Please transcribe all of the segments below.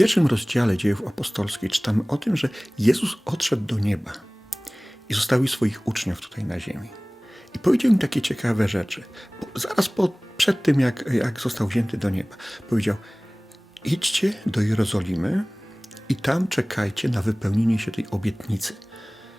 pierwszym rozdziale dziejów apostolskich czytamy o tym, że Jezus odszedł do nieba i zostawił swoich uczniów tutaj na ziemi. I powiedział im takie ciekawe rzeczy. Bo zaraz po, przed tym, jak, jak został wzięty do nieba, powiedział: Idźcie do Jerozolimy i tam czekajcie na wypełnienie się tej obietnicy,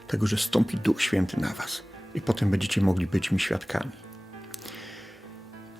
tego, że stąpi Duch Święty na Was i potem będziecie mogli być mi świadkami.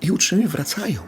I uczniowie wracają,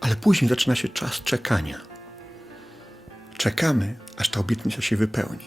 ale później zaczyna się czas czekania. Czekamy, aż ta obietnica się wypełni.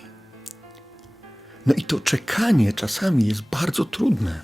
No i to czekanie czasami jest bardzo trudne.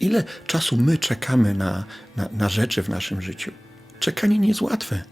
Ile czasu my czekamy na, na, na rzeczy w naszym życiu? Czekanie nie jest łatwe.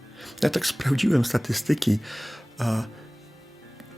Ja tak sprawdziłem statystyki.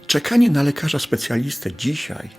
Czekanie na lekarza specjalistę dzisiaj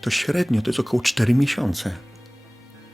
to średnio to jest około 4 miesiące.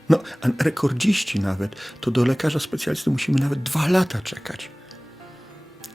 No, a rekordziści nawet, to do lekarza specjalisty musimy nawet dwa lata czekać.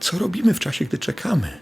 Co robimy w czasie, gdy czekamy?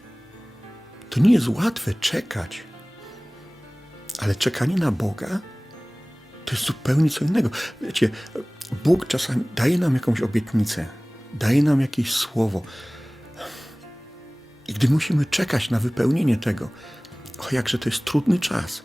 To nie jest łatwe czekać, ale czekanie na Boga to jest zupełnie co innego. Wiecie, Bóg czasami daje nam jakąś obietnicę, daje nam jakieś słowo. I gdy musimy czekać na wypełnienie tego, o jakże to jest trudny czas.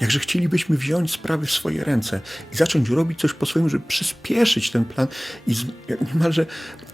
Jakże chcielibyśmy wziąć sprawy w swoje ręce i zacząć robić coś po swojemu, żeby przyspieszyć ten plan i z, niemalże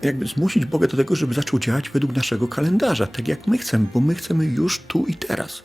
jakby zmusić Boga do tego, żeby zaczął działać według naszego kalendarza, tak jak my chcemy, bo my chcemy już tu i teraz.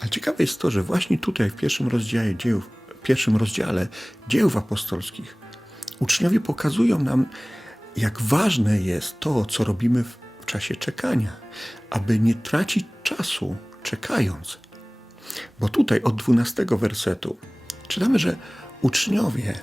Ale ciekawe jest to, że właśnie tutaj w pierwszym rozdziale dziejów, pierwszym rozdziale dziejów apostolskich uczniowie pokazują nam, jak ważne jest to, co robimy w czasie czekania, aby nie tracić czasu czekając. Bo tutaj od 12 wersetu czytamy, że uczniowie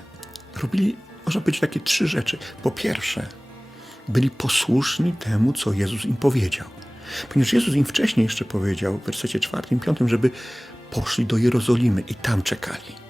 robili, można powiedzieć, takie trzy rzeczy. Po pierwsze, byli posłuszni temu, co Jezus im powiedział. Ponieważ Jezus im wcześniej jeszcze powiedział w wersecie czwartym, piątym, żeby poszli do Jerozolimy i tam czekali.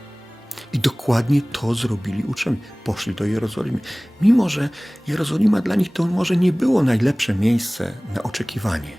I dokładnie to zrobili uczniowie. Poszli do Jerozolimy. Mimo, że Jerozolima dla nich to może nie było najlepsze miejsce na oczekiwanie.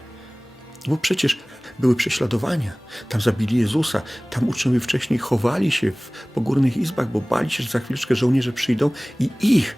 Bo przecież były prześladowania. Tam zabili Jezusa. Tam uczniowie wcześniej chowali się w pogórnych izbach, bo bali się, że za chwileczkę żołnierze przyjdą i ich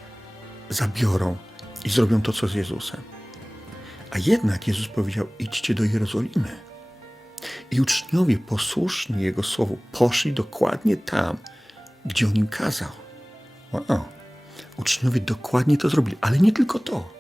zabiorą i zrobią to, co z Jezusem. A jednak Jezus powiedział: idźcie do Jerozolimy. I uczniowie posłuszni Jego słowu poszli dokładnie tam, gdzie On im kazał. Wow. Uczniowie dokładnie to zrobili, ale nie tylko to.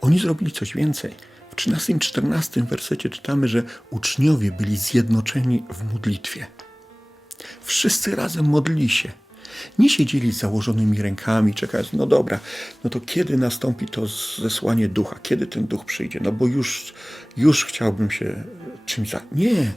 Oni zrobili coś więcej. W 13 i 14 wersecie czytamy, że uczniowie byli zjednoczeni w modlitwie. Wszyscy razem modlili się. Nie siedzieli z założonymi rękami, czekając, no dobra, no to kiedy nastąpi to zesłanie ducha? Kiedy ten duch przyjdzie? No bo już, już chciałbym się czymś za... Nie,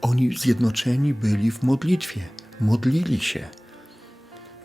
oni zjednoczeni byli w modlitwie. Modlili się.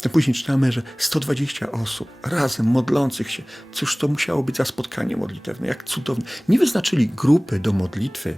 Później czytamy, że 120 osób razem modlących się. Cóż to musiało być za spotkanie modlitewne? Jak cudowne. Nie wyznaczyli grupy do modlitwy,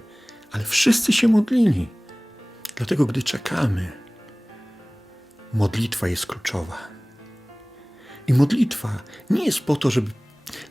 ale wszyscy się modlili. Dlatego, gdy czekamy, modlitwa jest kluczowa. I modlitwa nie jest po to, żeby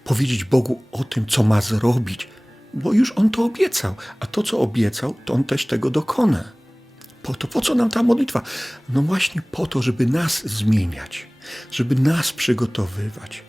powiedzieć Bogu o tym, co ma zrobić, bo już On to obiecał, a to, co obiecał, to On też tego dokona. Po to, po co nam ta modlitwa? No właśnie po to, żeby nas zmieniać, żeby nas przygotowywać,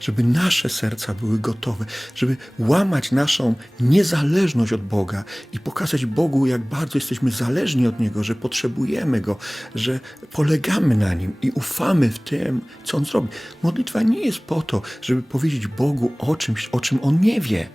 żeby nasze serca były gotowe, żeby łamać naszą niezależność od Boga i pokazać Bogu, jak bardzo jesteśmy zależni od Niego, że potrzebujemy Go, że polegamy na Nim i ufamy w tym, co On zrobi. Modlitwa nie jest po to, żeby powiedzieć Bogu o czymś, o czym On nie wie,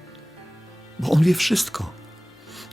bo On wie wszystko.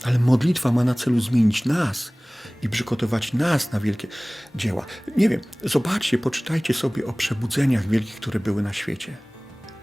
Ale modlitwa ma na celu zmienić nas i przygotować nas na wielkie dzieła. Nie wiem, zobaczcie, poczytajcie sobie o przebudzeniach wielkich, które były na świecie.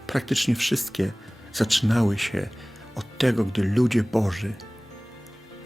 Praktycznie wszystkie zaczynały się od tego, gdy ludzie Boży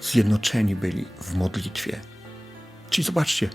zjednoczeni byli w modlitwie. Czyli zobaczcie,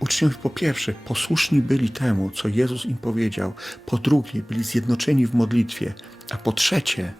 uczniowie po pierwsze posłuszni byli temu, co Jezus im powiedział, po drugie byli zjednoczeni w modlitwie, a po trzecie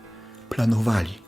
planowali.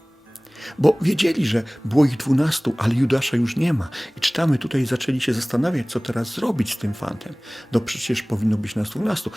Bo wiedzieli, że było ich dwunastu, ale Judasza już nie ma. I czytamy tutaj, zaczęli się zastanawiać, co teraz zrobić z tym fantem. No przecież powinno być nas dwunastu.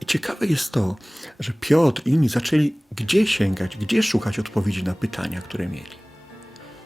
I ciekawe jest to, że Piotr i inni zaczęli gdzie sięgać, gdzie szukać odpowiedzi na pytania, które mieli.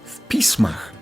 W pismach.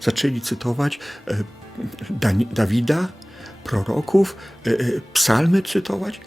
Zaczęli cytować e, Dawida, proroków, e, e, psalmy cytować.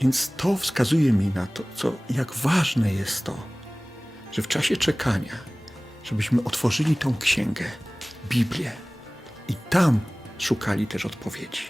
Więc to wskazuje mi na to, co, jak ważne jest to, że w czasie czekania, żebyśmy otworzyli tą księgę, Biblię i tam szukali też odpowiedzi.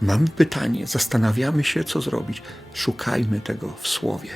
Mamy pytanie, zastanawiamy się, co zrobić. Szukajmy tego w Słowie.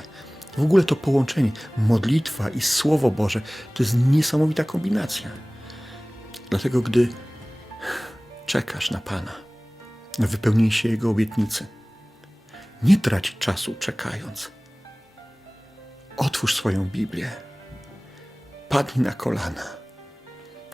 W ogóle to połączenie modlitwa i Słowo Boże to jest niesamowita kombinacja. Dlatego, gdy czekasz na Pana, na wypełnienie się Jego obietnicy, nie trać czasu czekając. Otwórz swoją Biblię, padnij na kolana,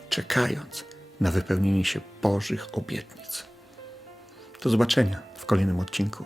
czekając na wypełnienie się Bożych obietnic. Do zobaczenia w kolejnym odcinku.